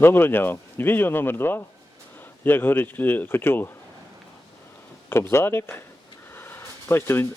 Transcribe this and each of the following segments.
Доброго дня вам. Відео номер 2 Як горить е, котел кобзарик. Бачите, він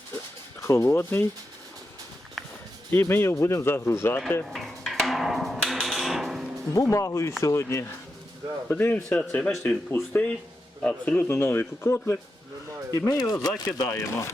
холодний. І ми його будемо загружати бумагою сьогодні. Подивимося, це бачите, він пустий, абсолютно новий котлик. І ми його закидаємо.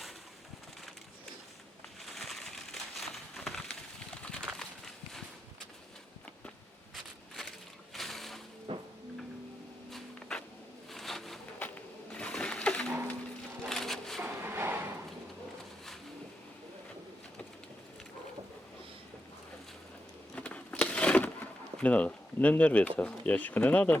Не надо, не, не рветься ящика не надо.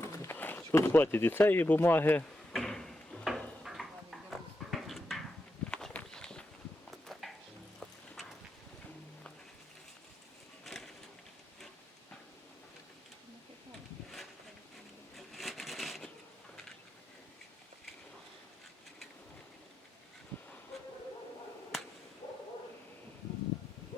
Тут хватить і цієї бумаги.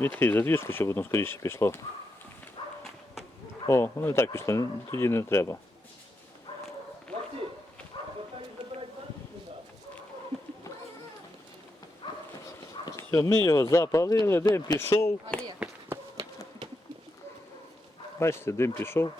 Відкрий задвіжку, щоб воно скоріше пішло. О, воно і так пішло, тоді не треба. Все, ми його запалили, дим пішов. Бачите, дим пішов.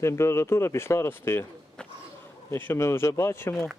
Температура пішла рости. Якщо ми вже бачимо,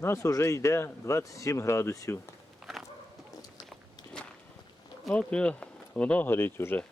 у нас вже йде 27 градусів. От і воно горить вже.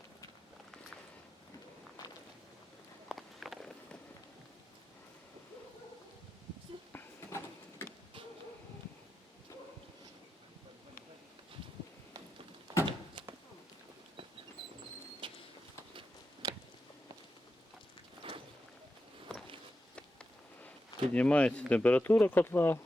Піднімається температура котла.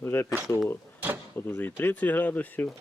Вже пішло от уже і 30 градусів.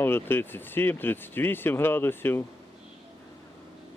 Там вже 37-38 градусів.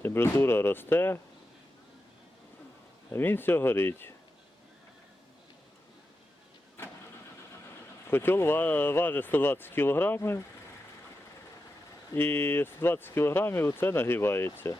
Температура росте. А він все горить. Котел важить 120 кг. І 120 кг це нагрівається.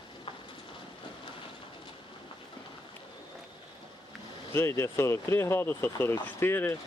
Вже йде 43 градуса, 44.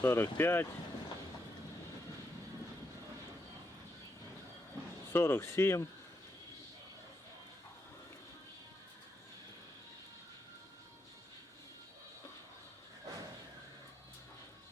45, 47,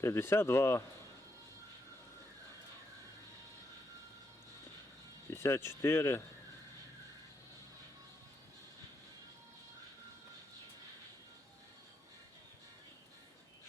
пятьдесят два,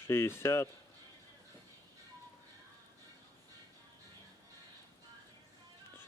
пятьдесят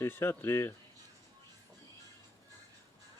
четыре, шестьдесят, шестьдесят три,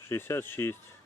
шестьдесят шесть,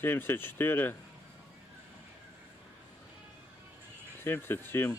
74. 77.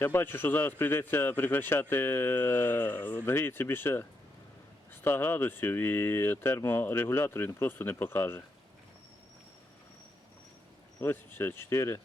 Я бачу, що зараз прийдеться прекращати е, гріється більше 100 градусів і терморегулятор він просто не покаже. 84.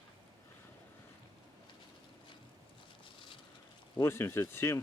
87.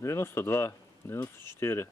92, 94.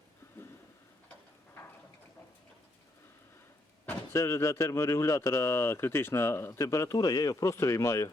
Це вже для терморегулятора критична температура, я його просто виймаю,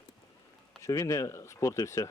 щоб він не спортився.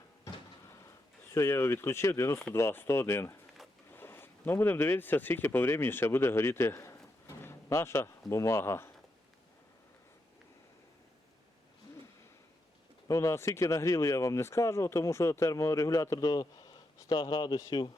Все, я його відключив, 92, 101. Ну, будемо дивитися, скільки по времени ще буде горіти наша бумага. Ну, наскільки нагріли, я вам не скажу, тому що терморегулятор до 100 градусів.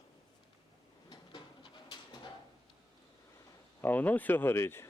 А воно все горить.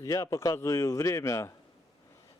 Я показую время,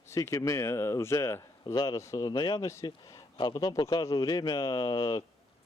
скільки ми е, вже зараз в наявності, а потім покажу время,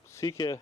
скільки,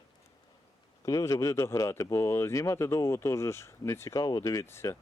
коли вже буде дограти, бо знімати довго теж не цікаво дивитися.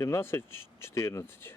17-14.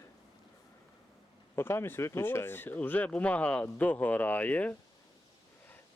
Поки ми виключаємо. Ну, вже бумага догорає.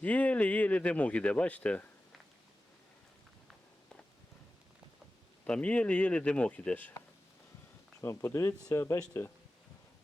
Єлі-єлі димок іде, бачите? Там єлі-єлі димок іде ще. Що вам подивитися, бачите?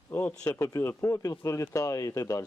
От ще попіл, попіл пролітає і так далі.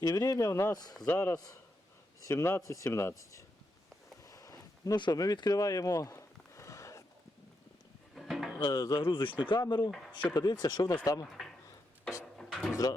І время у нас зараз 17-17. Ну що, ми відкриваємо е, загрузочну камеру, щоб подивитися, що в нас там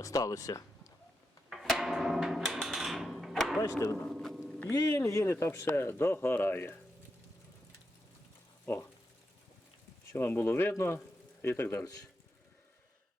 сталося. Бачите, єлі-єлі там ще догорає. О, щоб вам було видно і так далі.